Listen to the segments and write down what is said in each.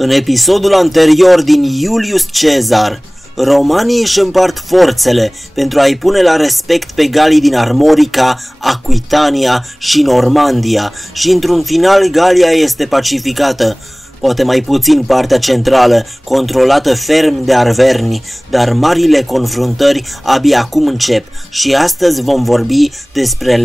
În episodul anterior din Iulius Cezar, romanii își împart forțele pentru a-i pune la respect pe galii din Armorica, Aquitania și Normandia și într-un final Galia este pacificată, poate mai puțin partea centrală, controlată ferm de arverni, dar marile confruntări abia acum încep și astăzi vom vorbi despre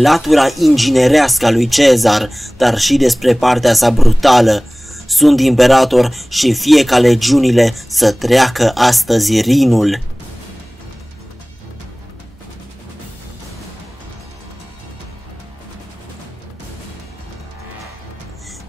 latura inginerească a lui Cezar, dar și despre partea sa brutală, sunt imperator și fie ca legiunile să treacă astăzi Rinul.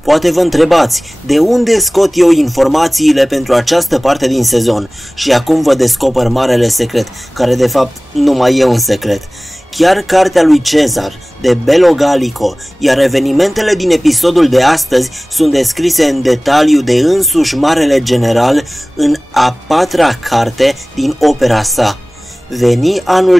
Poate vă întrebați, de unde scot eu informațiile pentru această parte din sezon? Și acum vă descoper marele secret, care de fapt nu mai e un secret. Chiar cartea lui Cezar, de Belo Gallico, iar evenimentele din episodul de astăzi sunt descrise în detaliu de însuși Marele General în a patra carte din opera sa. Veni anul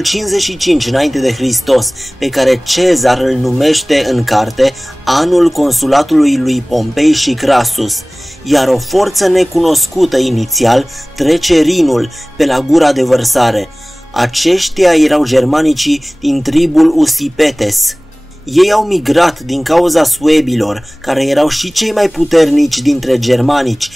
55 înainte de Hristos, pe care Cezar îl numește în carte anul consulatului lui Pompei și Crasus, iar o forță necunoscută inițial trece Rinul pe la gura de vărsare, aceștia erau germanicii din tribul Usipetes. Ei au migrat din cauza suebilor, care erau și cei mai puternici dintre germanici,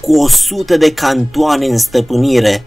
cu o sută de cantoane în stăpânire.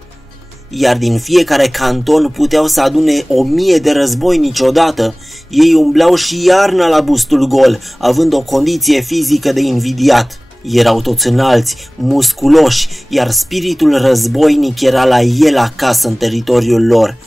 Iar din fiecare canton puteau să adune o mie de război niciodată. Ei umblau și iarna la bustul gol, având o condiție fizică de invidiat. Erau toți înalți, musculoși, iar spiritul războinic era la el acasă în teritoriul lor.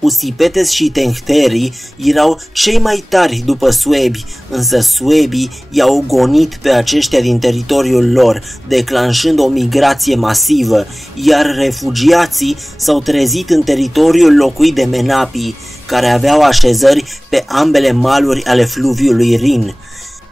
Usipetes și Tenhterii erau cei mai tari după suebi, însă suebii i-au gonit pe aceștia din teritoriul lor, declanșând o migrație masivă, iar refugiații s-au trezit în teritoriul locuit de menapii, care aveau așezări pe ambele maluri ale fluviului Rin.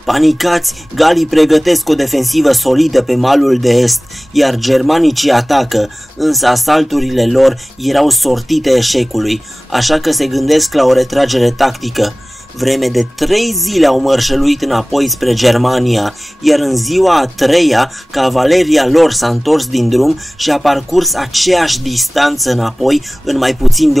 Panicați, galii pregătesc o defensivă solidă pe malul de est, iar germanicii atacă, însă asalturile lor erau sortite eșecului, așa că se gândesc la o retragere tactică. Vreme de trei zile au mărșăluit înapoi spre Germania, iar în ziua a treia, cavaleria lor s-a întors din drum și a parcurs aceeași distanță înapoi în mai puțin de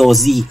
o zi.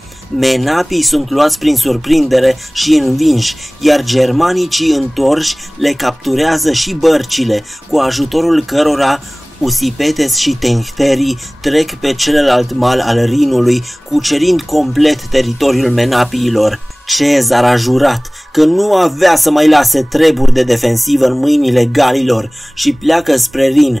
Menapii sunt luați prin surprindere și învinși, iar germanicii întorși le capturează și bărcile, cu ajutorul cărora Usipetes și Tenhterii trec pe celălalt mal al Rinului, cucerind complet teritoriul menapiilor. Cezar a jurat că nu avea să mai lase treburi de defensivă în mâinile galilor și pleacă spre Rin,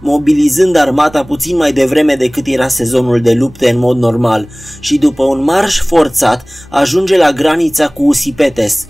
mobilizând armata puțin mai devreme decât era sezonul de lupte în mod normal și după un marș forțat ajunge la granița cu Usipetes.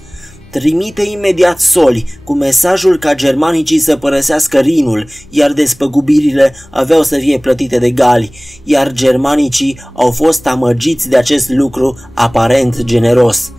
Trimite imediat soli cu mesajul ca germanicii să părăsească Rinul, iar despăgubirile aveau să fie plătite de gali, iar germanicii au fost amăgiți de acest lucru aparent generos.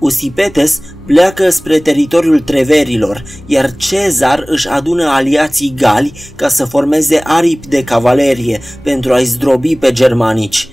Usipetes pleacă spre teritoriul treverilor, iar Cezar își adună aliații gali ca să formeze aripi de cavalerie pentru a-i zdrobi pe germanici.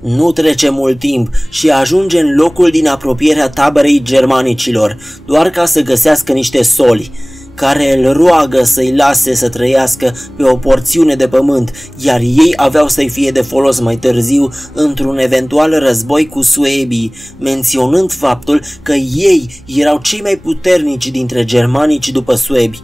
Nu trece mult timp și ajunge în locul din apropierea taberei germanicilor, doar ca să găsească niște soli care îl roagă să-i lase să trăiască pe o porțiune de pământ, iar ei aveau să-i fie de folos mai târziu într-un eventual război cu suebii, menționând faptul că ei erau cei mai puternici dintre germanici după suebi.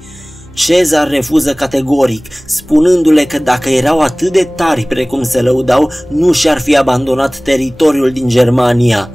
Cezar refuză categoric, spunându-le că dacă erau atât de tari precum se lăudau, nu și-ar fi abandonat teritoriul din Germania.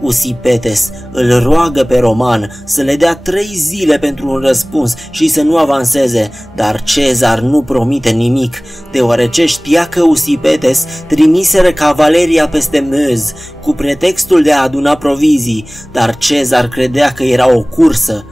Usipetes îl roagă pe Roman să le dea trei zile pentru un răspuns și să nu avanseze, dar Cezar nu promite nimic, deoarece știa că Usipetes trimiseră cavaleria peste Mez cu pretextul de a aduna provizii, dar Cezar credea că era o cursă.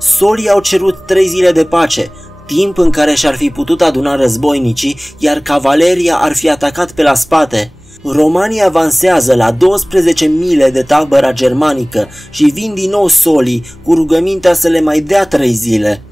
Solii au cerut trei zile de pace, timp în care și-ar fi putut aduna războinicii, iar cavaleria ar fi atacat pe la spate. Romanii avansează la 12 mile de tabăra germanică și vin din nou solii cu rugămintea să le mai dea trei zile.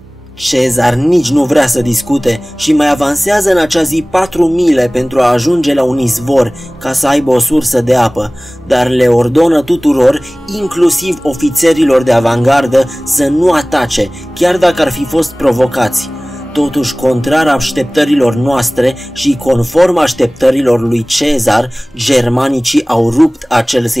Cezar nici nu vrea să discute și mai avansează în acea zi patru mile pentru a ajunge la un izvor ca să aibă o sursă de apă, dar le ordonă tuturor, inclusiv ofițerilor de avangardă, să nu atace, chiar dacă ar fi fost provocați. Totuși, contrar așteptărilor noastre și conform așteptărilor lui Cezar, germanicii au rupt acel, să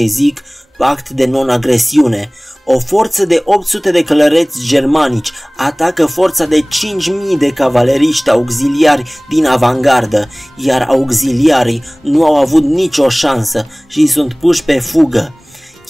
zic, pact de non-agresiune. O forță de 800 de călăreți germanici atacă forța de 5000 de cavaleriști auxiliari din avangardă, iar auxiliarii nu au avut nicio șansă și sunt puși pe fugă.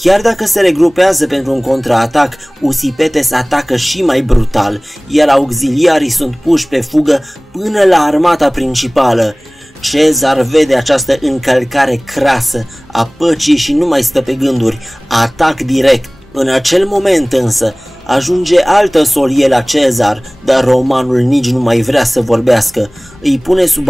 Chiar dacă se regrupează pentru un contraatac, Usipetes atacă și mai brutal, iar auxiliarii sunt puși pe fugă până la armata principală. Cezar vede această încălcare crasă a păcii și nu mai stă pe gânduri, atac direct. În acel moment însă, ajunge altă solie la Cezar, dar romanul nici nu mai vrea să vorbească. Îi pune sub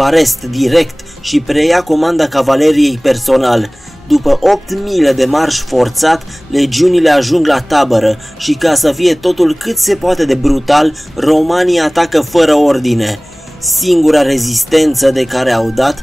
arest direct și preia comanda cavaleriei personal. După 8 mile de marș forțat, legiunile ajung la tabără și ca să fie totul cât se poate de brutal, romanii atacă fără ordine. Singura rezistență de care au dat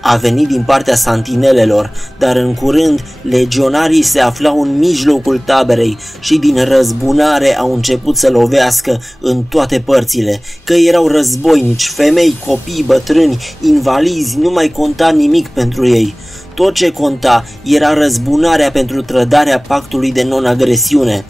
a venit din partea santinelelor, dar în curând legionarii se aflau în mijlocul taberei și din răzbunare au început să lovească în toate părțile, că erau războinici, femei, copii, bătrâni, invalizi, nu mai conta nimic pentru ei. Tot ce conta era răzbunarea pentru trădarea pactului de non-agresiune.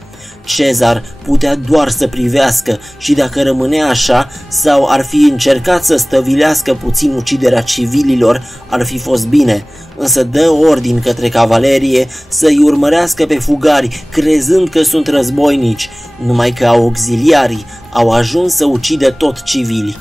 Cezar putea doar să privească și dacă rămânea așa sau ar fi încercat să stăvilească puțin uciderea civililor, ar fi fost bine, însă dă ordin către cavalerie să-i urmărească pe fugari, crezând că sunt războinici, numai că auxiliarii au ajuns să ucidă tot civili.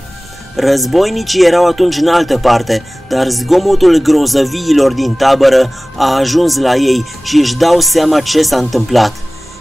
Războinicii erau atunci în altă parte, dar zgomotul grozăviilor din tabără a ajuns la ei și își dau seama ce s-a întâmplat.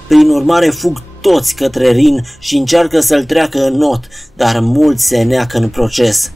Prin urmare fug toți către Rin și încearcă să-l treacă în not, dar mulți se neacă în proces.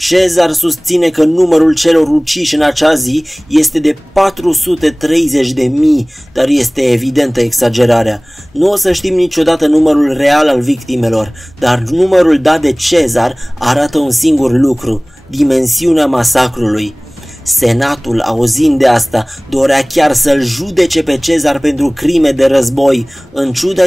Cezar susține că numărul celor uciși în acea zi este de 430 de mii, dar este evidentă exagerarea. Nu o să știm niciodată numărul real al victimelor, dar numărul dat de Cezar arată un singur lucru, dimensiunea masacrului. Senatul, auzind de asta, dorea chiar să-l judece pe Cezar pentru crime de război, în ciuda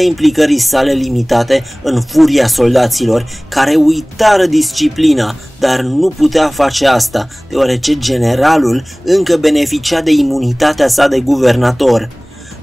implicării sale limitate în furia soldaților, care uitară disciplina, dar nu putea face asta, deoarece generalul încă beneficia de imunitatea sa de guvernator.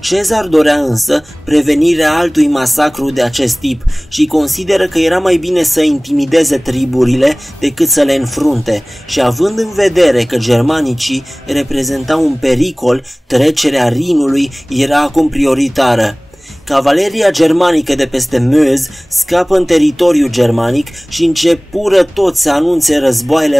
Cezar dorea însă prevenirea altui masacru de acest tip și consideră că era mai bine să intimideze triburile decât să le înfrunte și având în vedere că germanicii reprezentau un pericol, trecerea Rinului era acum prioritară. Cavaleria germanică de peste Meuse scapă în teritoriu germanic și începură toți să anunțe războaiele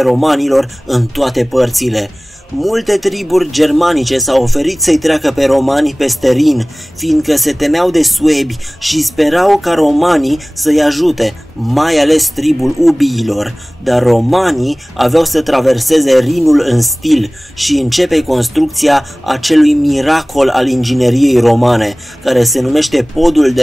romanilor în toate părțile. Multe triburi germanice s-au oferit să-i treacă pe romani peste Rin, fiindcă se temeau de suebi și sperau ca romanii să-i ajute, mai ales tribul ubiilor, dar romanii aveau să traverseze Rinul în stil și începe construcția acelui miracol al ingineriei romane, care se numește podul de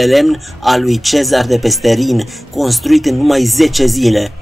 lemn al lui Cezar de peste Rin, construit în numai 10 zile.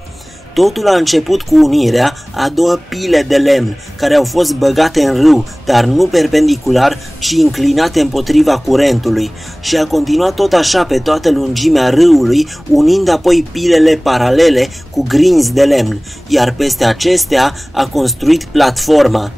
Totul a început cu unirea a două pile de lemn care au fost băgate în râu, dar nu perpendicular, ci inclinate împotriva curentului și a continuat tot așa pe toată lungimea râului, unind apoi pilele paralele cu grinzi de lemn, iar peste acestea a construit platforma.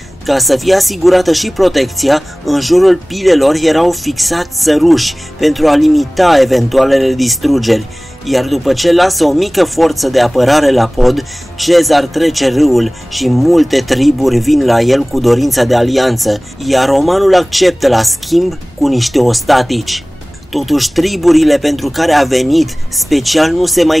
Ca să fie asigurată și protecția, în jurul pilelor erau fixați săruși pentru a limita eventualele distrugeri iar după ce lasă o mică forță de apărare la pod, Cezar trece râul și multe triburi vin la el cu dorința de alianță, iar romanul acceptă la schimb cu niște ostatici. Totuși, triburile pentru care a venit special nu se mai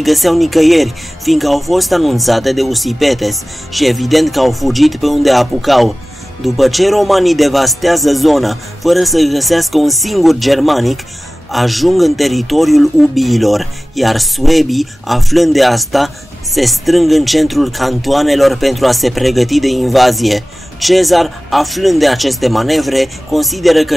găseau nicăieri, fiindcă au fost anunțate de Usipetes și evident că au fugit pe unde apucau. După ce romanii devastează zona, fără să găsească un singur germanic, ajung în teritoriul ubiilor, iar suebii, aflând de asta, se strâng în centrul cantoanelor pentru a se pregăti de invazie. Cezar, aflând de aceste manevre, consideră că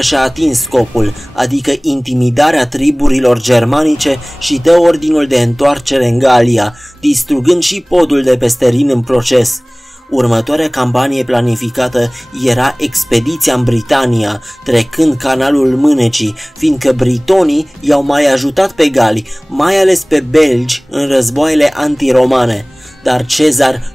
și-a atins scopul, adică intimidarea triburilor germanice și dă ordinul de întoarcere în Galia, distrugând și podul de peste Rin în proces. Următoarea campanie planificată era expediția în Britania, trecând canalul Mânecii, fiindcă britonii i-au mai ajutat pe gali, mai ales pe belgi, în războaiele antiromane dar Cezar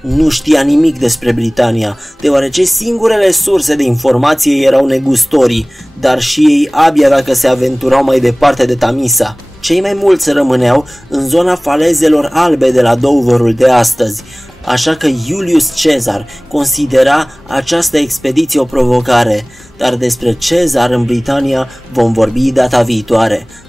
nu știa nimic despre Britania, deoarece singurele surse de informație erau negustorii, dar și ei abia dacă se aventurau mai departe de Tamisa. Cei mai mulți rămâneau în zona falezelor albe de la Doverul de astăzi, așa că Iulius Cezar considera această expediție o provocare, dar despre Cezar în Britania vom vorbi data viitoare.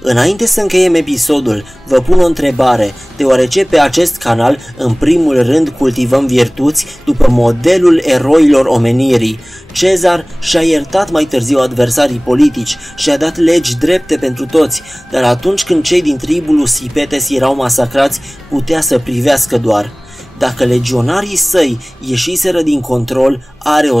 Înainte să încheiem episodul, vă pun o întrebare, deoarece pe acest canal în primul rând cultivăm virtuți după modelul eroilor omenirii. Cezar și-a iertat mai târziu adversarii politici și a dat legi drepte pentru toți, dar atunci când cei din tribul Sipetes erau masacrați, putea să privească doar. Dacă legionarii săi ieșiseră din control, are o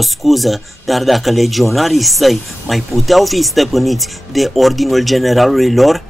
scuză, dar dacă legionarii săi mai puteau fi stăpâniți de ordinul generalului lor,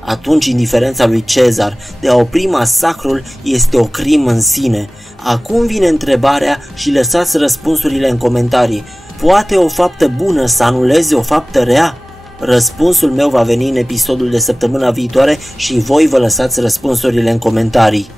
atunci indiferența lui Cezar de a opri masacrul este o crimă în sine. Acum vine întrebarea și lăsați răspunsurile în comentarii. Poate o faptă bună să anuleze o faptă rea? Răspunsul meu va veni în episodul de săptămâna viitoare și voi vă lăsați răspunsurile în comentarii.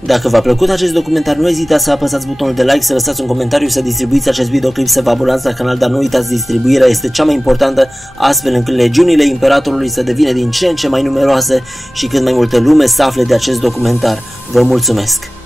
Dacă v-a plăcut acest documentar, nu ezitați să apăsați butonul de like, să lăsați un comentariu, să distribuiți acest videoclip, să vă abonați la canal, dar nu uitați, distribuirea este cea mai importantă, astfel încât legiunile Imperatorului să devină din ce în ce mai numeroase și cât mai multă lume să afle de acest documentar. Vă mulțumesc!